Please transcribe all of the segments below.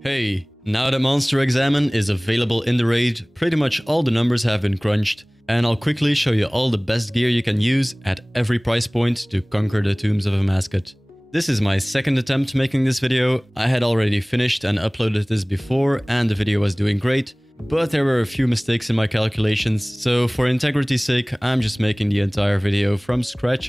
Hey, now that Monster Examine is available in the raid, pretty much all the numbers have been crunched, and I'll quickly show you all the best gear you can use at every price point to conquer the Tombs of Amascut. This is my second attempt making this video, I had already finished and uploaded this before and the video was doing great, but there were a few mistakes in my calculations, so for integrity's sake I'm just making the entire video from scratch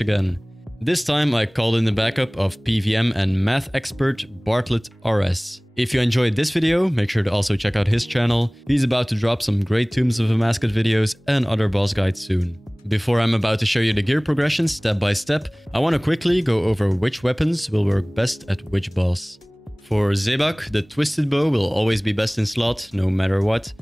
again. This time I called in the backup of PVM and math expert Bartlett RS. If you enjoyed this video, make sure to also check out his channel. He's about to drop some great Tombs of Amascut videos and other boss guides soon. Before I'm about to show you the gear progression step by step, I want to quickly go over which weapons will work best at which boss. For Zebak, the Twisted Bow will always be best in slot, no matter what,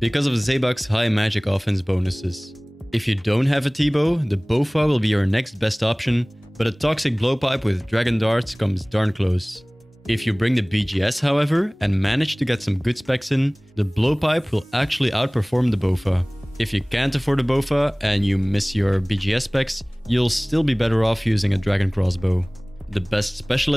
because of Zebak's high magic offense bonuses. If you don't have a T-Bow, the Bofa will be your next best option, but a toxic blowpipe with dragon darts comes darn close. If you bring the BGS however, and manage to get some good specs in, the blowpipe will actually outperform the BOFA. If you can't afford a BOFA and you miss your BGS specs, you'll still be better off using a dragon crossbow. The best special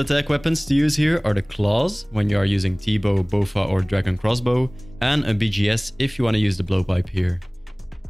attack weapons to use here are the claws when you are using T-bow, BOFA or dragon crossbow, and a BGS if you want to use the blowpipe here.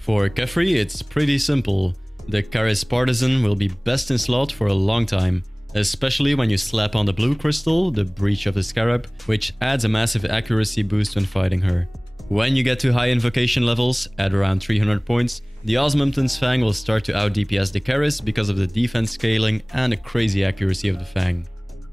For Kephri, it's pretty simple. The Keris Partisan will be best in slot for a long time, especially when you slap on the blue crystal, the Breach of the Scarab, which adds a massive accuracy boost when fighting her. When you get to high invocation levels, at around 300 points, the Osmumten's Fang will start to out DPS the Keris because of the defense scaling and the crazy accuracy of the Fang.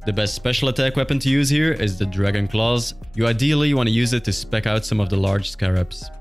The best special attack weapon to use here is the Dragon Claws. You ideally want to use it to spec out some of the large scarabs.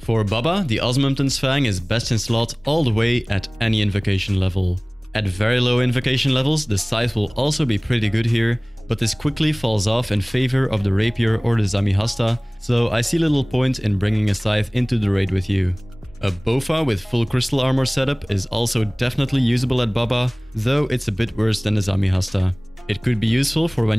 For Baba, the Osmumten's Fang is best in slot all the way at any invocation level. At very low invocation levels, the Scythe will also be pretty good here, but this quickly falls off in favor of the Rapier or the Zammy Hasta, so I see little point in bringing a Scythe into the raid with you. A Bofa with full crystal armor setup is also definitely usable at Baba, though it's a bit worse than the Zammy Hasta. It could be useful for when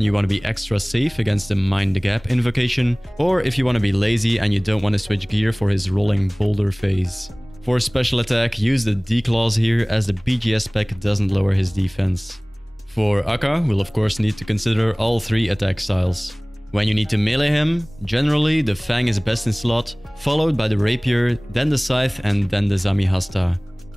you want to be extra safe against the Mind the Gap invocation, or if you want to be lazy and you don't want to switch gear for his rolling boulder phase. For special attack, use the D-Claws here as the BGS spec doesn't lower his defense. For Akkha, we'll of course need to consider all three attack styles. When you need to melee him, generally the Fang is best in slot, followed by the Rapier, then the Scythe and then the Zammy Hasta.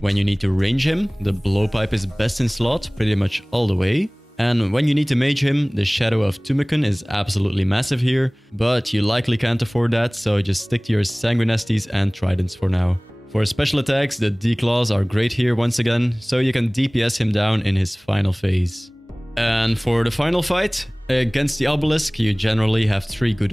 When you need to range him, the Blowpipe is best in slot pretty much all the way, and when you need to mage him, the Shadow of Tumeken is absolutely massive here, but you likely can't afford that, so just stick to your Sanguinestis and Tridents for now. For special attacks, the D-Claws are great here once again, so you can DPS him down in his final phase. And for the final fight, against the Obelisk, you generally have three good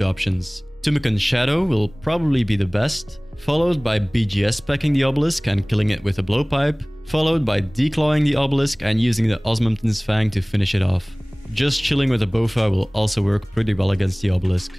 options. Tumeken Shadow will probably be the best, followed by BGS packing the obelisk and killing it with a blowpipe, followed by declawing the obelisk and using the Osmumten's Fang to finish it off. Just chilling with a Bofa will also work pretty well against the obelisk.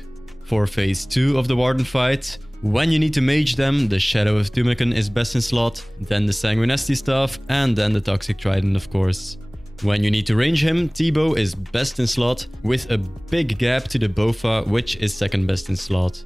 For phase 2 of the Warden fight, when you need to mage them, the Shadow of Tumeken is best in slot, then the Sanguinesti stuff, and then the Toxic Trident of course. When you need to range him, T-Bow is best in slot, with a big gap to the Bofa, which is second best in slot.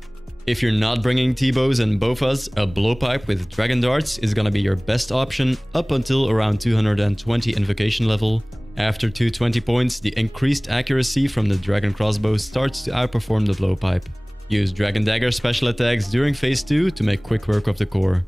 If you're not bringing T-bows and Bofas, a blowpipe with Dragon Darts is gonna be your best option up until around 220 invocation level. After 220 points, the increased accuracy from the Dragon Crossbow starts to outperform the blowpipe. Use Dragon Dagger special attacks during phase 2 to make quick work of the core.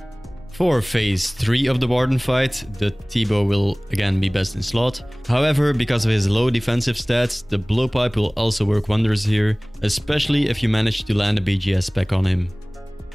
For phase 3 of the Warden fight, the T-Bow will again be best in slot. However, because of his low defensive stats, the Blowpipe will also work wonders here, especially if you manage to land a BGS spec on him.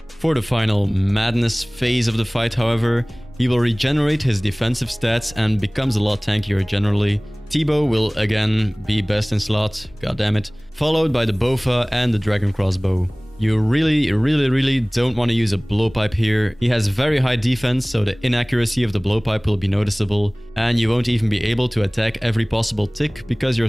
For the final Madness phase of the fight, however, he will regenerate his defensive stats and becomes a lot tankier generally. T-Bow will again be best in slot, goddammit, followed by the Bofa and the Dragon Crossbow. You really, really, really don't want to use a blowpipe here. He has very high defense, so the inaccuracy of the blowpipe will be noticeable, and you won't even be able to attack every possible tick because you're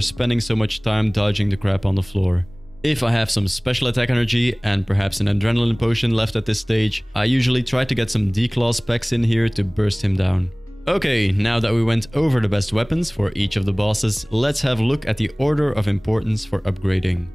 spending so much time dodging the crap on the floor. If I have some special attack energy and perhaps an adrenaline potion left at this stage, I usually try to get some D-Claw specs in here to burst him down. Okay, now that we went over the best weapons for each of the bosses, let's have a look at the order of importance for upgrading.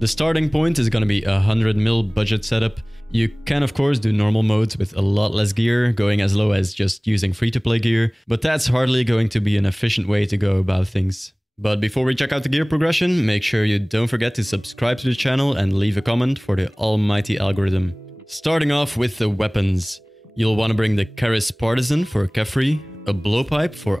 The starting point is to be a 100 mil budget setup. You can of course do normal modes with a lot less gear, going as low as just using free-to-play gear, but that's hardly going to be an efficient way to go about things. But before we check out the gear progression, make sure you don't forget to subscribe to the channel and leave a comment for the almighty algorithm. Starting off with the weapons. You'll want to bring the Keris Partisan for Kephri, a blowpipe for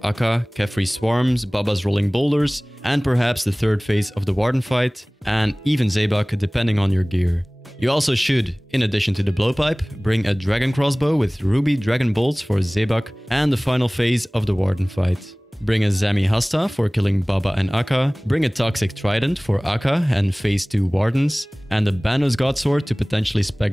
Akkha, Kephri Swarms, Baba's Rolling Boulders, and perhaps the third phase of the Warden fight, and even Zebak depending on your gear. You also should, in addition to the blowpipe, bring a dragon crossbow with ruby dragon bolts for Zebak and the final phase of the Warden fight. Bring a Zammy Hasta for killing Baba and Akkha, bring a Toxic Trident for Akkha and Phase 2 Wardens, and a Bandos Godsword to potentially spec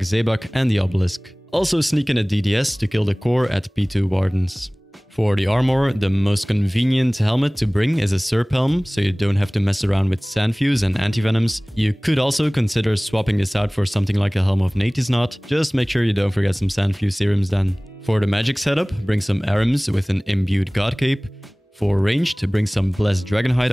Zebak and the Obelisk. Also sneak in a DDS to kill the core at P2 Wardens. For the armor, the most convenient helmet to bring is a Serp Helm, so you don't have to mess around with Sanfews and Antivenoms. You could also consider swapping this out for something like a Helm of Neitiznot, just make sure you don't forget some Sanfew serums then. For the magic setup, bring some Ahrim's with an imbued God Cape, for ranged, bring some Blessed Dragonhide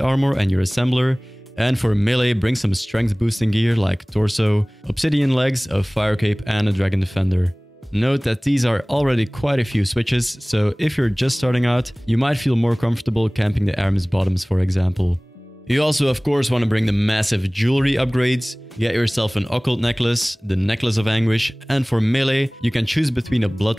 armor and your assembler. And for melee, bring some strength boosting gear like torso, obsidian legs, a fire cape and a dragon defender. Note that these are already quite a few switches, so if you're just starting out, you might feel more comfortable camping the Ahrim's bottoms for example. You also of course want to bring the massive jewelry upgrades, get yourself an occult necklace, the necklace of anguish, and for melee, you can choose between a blood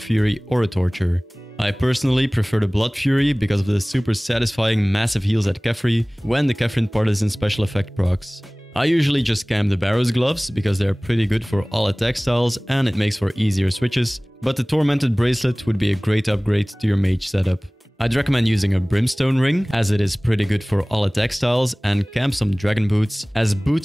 fury or a torture. I personally prefer the Blood Fury because of the super satisfying massive heals at Kephri when the Kefrin Partisan special effect procs. I usually just cam the Barrows gloves because they're pretty good for all attack styles and it makes for easier switches, but the Tormented Bracelet would be a great upgrade to your mage setup. I'd recommend using a Brimstone Ring as it is pretty good for all attack styles and camp some Dragon Boots as boot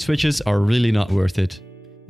switches are really not worth it.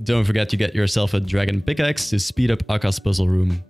Don't forget to get yourself a Dragon Pickaxe to speed up Akkha's puzzle room.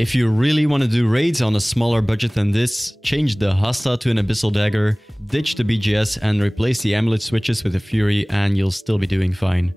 If you really want to do raids on a smaller budget than this, change the Hasta to an Abyssal Dagger, ditch the BGS and replace the Amulet switches with a Fury and you'll still be doing fine.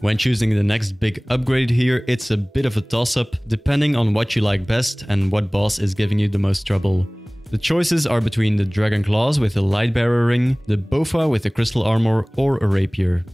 When choosing the next big upgrade here, it's a bit of a toss-up, depending on what you like best and what boss is giving you the most trouble. The choices are between the Dragon Claws with a Lightbearer ring, the Bofa with a Crystal Armor, or a Rapier.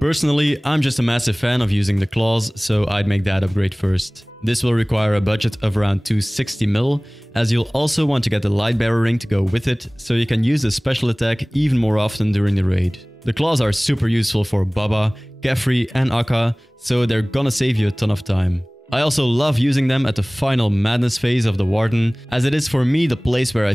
Personally, I'm just a massive fan of using the claws, so I'd make that upgrade first. This will require a budget of around 260 mil, as you'll also want to get the Lightbearer ring to go with it, so you can use the special attack even more often during the raid. The claws are super useful for Baba, Kephri and Akkha, so they're gonna save you a ton of time. I also love using them at the final madness phase of the Warden, as it is for me the place where I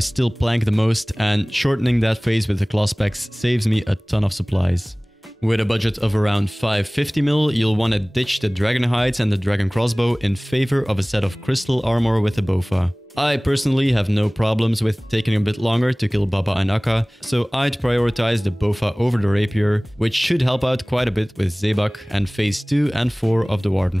still plank the most and shortening that phase with the claw specs saves me a ton of supplies. With a budget of around 550 mil, you'll want to ditch the Dragon Hides and the Dragon Crossbow in favor of a set of Crystal Armor with a Bofa. I personally have no problems with taking a bit longer to kill Baba and Akkha, so I'd prioritize the Bofa over the Rapier, which should help out quite a bit with Zebak and phase 2 and 4 of the Warden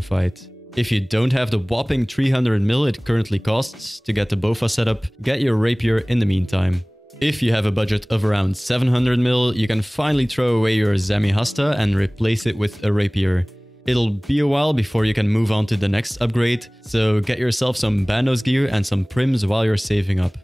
fight. If you don't have the whopping 300 mil it currently costs to get the Bofa setup, get your Rapier in the meantime. If you have a budget of around 700 mil, you can finally throw away your Zammy Hasta and replace it with a Rapier. It'll be a while before you can move on to the next upgrade, so get yourself some Bandos gear and some prims while you're saving up.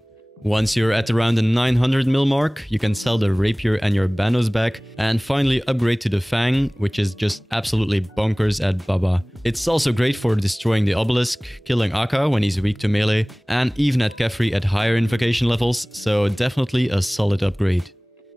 Once you're at around the 900 mil mark, you can sell the rapier and your Bandos back and finally upgrade to the Fang, which is just absolutely bonkers at Baba. It's also great for destroying the obelisk, killing Akkha when he's weak to melee, and even at Kephri at higher invocation levels, so definitely a solid upgrade.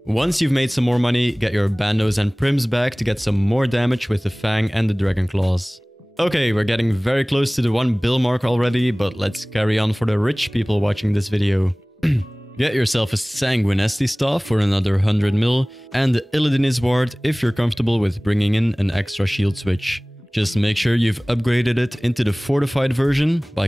Once you've made some more money, get your Bandos and Prims back to get some more damage with the Fang and the Dragon Claws. Okay, we're getting very close to the 1 bill mark already, but let's carry on for the rich people watching this video. Get yourself a Sanguinesti staff for another 100 mil and the Elidinis' ward if you're comfortable with bringing in an extra shield switch. Just make sure you've upgraded it into the fortified version by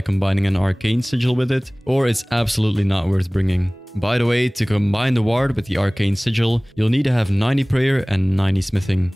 combining an arcane sigil with it, or it's absolutely not worth bringing. By the way, to combine the ward with the arcane sigil, you'll need to have 90 prayer and 90 smithing.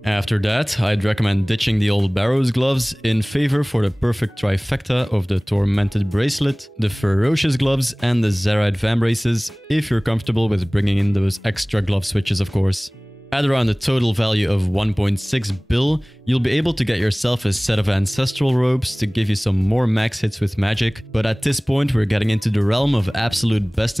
After that, I'd recommend ditching the old Barrows gloves in favor for the perfect trifecta of the Tormented Bracelet, the Ferocious gloves and the Zaryte Vambraces, if you're comfortable with bringing in those extra glove switches of course. At around a total value of 1.6 bill, you'll be able to get yourself a set of ancestral robes to give you some more max hits with magic, but at this point we're getting into the realm of absolute best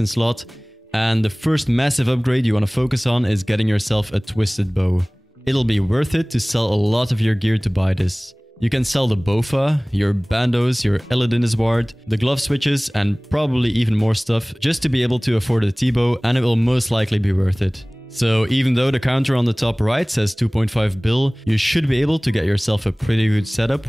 in slot, and the first massive upgrade you want to focus on is getting yourself a twisted bow. It'll be worth it to sell a lot of your gear to buy this. You can sell the Bofa, your Bandos, your Elidinis Ward, the glove switches and probably even more stuff just to be able to afford a T-bow and it will most likely be worth it. So even though the counter on the top right says 2.5 bill, you should be able to get yourself a pretty good setup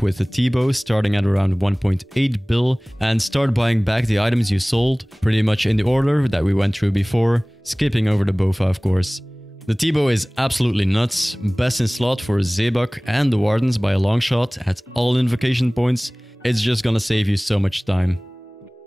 with the T-bow starting at around 1.8 bill and start buying back the items you sold, pretty much in the order that we went through before, skipping over the Bofa of course. The T-bow is absolutely nuts, best in slot for Zebak and the Wardens by a long shot at all invocation points, it's just gonna save you so much time.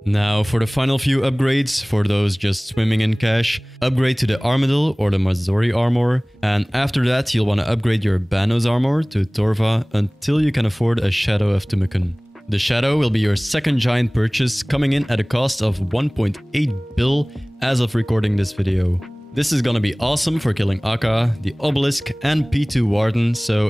Now for the final few upgrades, for those just swimming in cash, upgrade to the Armadyl or the Masori armor, and after that you'll want to upgrade your Bandos armor to Torva until you can afford a Shadow of Tumeken. The Shadow will be your second giant purchase coming in at a cost of 1.8 bill as of recording this video. This is gonna be awesome for killing Akkha, the Obelisk and P2 Warden, so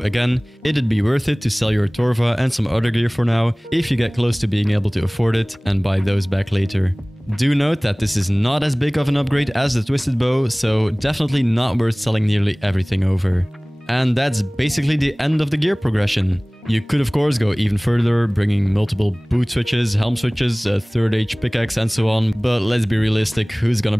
again, it'd be worth it to sell your Torva and some other gear for now if you get close to being able to afford it and buy those back later. Do note that this is not as big of an upgrade as the Twisted Bow, so definitely not worth selling nearly everything over. And that's basically the end of the gear progression. You could of course go even further, bringing multiple boot switches, helm switches, a third age pickaxe and so on, but let's be realistic, who's gonna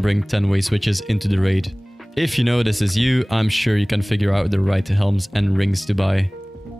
bring 10 way switches into the raid? If you know this is you, I'm sure you can figure out the right helms and rings to buy.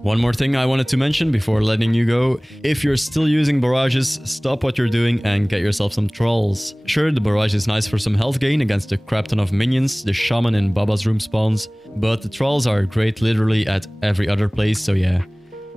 One more thing I wanted to mention before letting you go. If you're still using barrages, stop what you're doing and get yourself some thralls. Sure, the barrage is nice for some health gain against the crap ton of minions the shaman in Baba's room spawns, but the thralls are great literally at every other place, so yeah.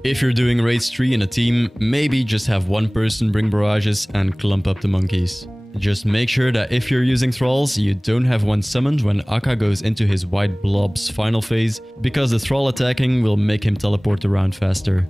If you're doing raids 3 in a team, maybe just have one person bring barrages and clump up the monkeys. Just make sure that if you're using thralls, you don't have one summoned when Akkha goes into his white blob's final phase, because the thrall attacking will make him teleport around faster.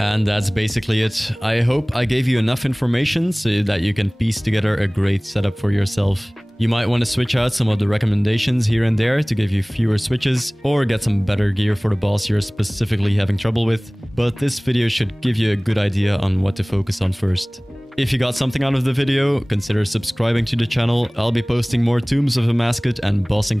And that's basically it. I hope I gave you enough information so that you can piece together a great setup for yourself. You might want to switch out some of the recommendations here and there to give you fewer switches or get some better gear for the boss you're specifically having trouble with, but this video should give you a good idea on what to focus on first. If you got something out of the video, consider subscribing to the channel, I'll be posting more Tombs of Amascut and bossing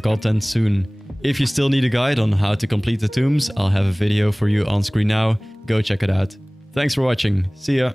content soon. If you still need a guide on how to complete the tombs, I'll have a video for you on screen now, go check it out. Thanks for watching, see ya!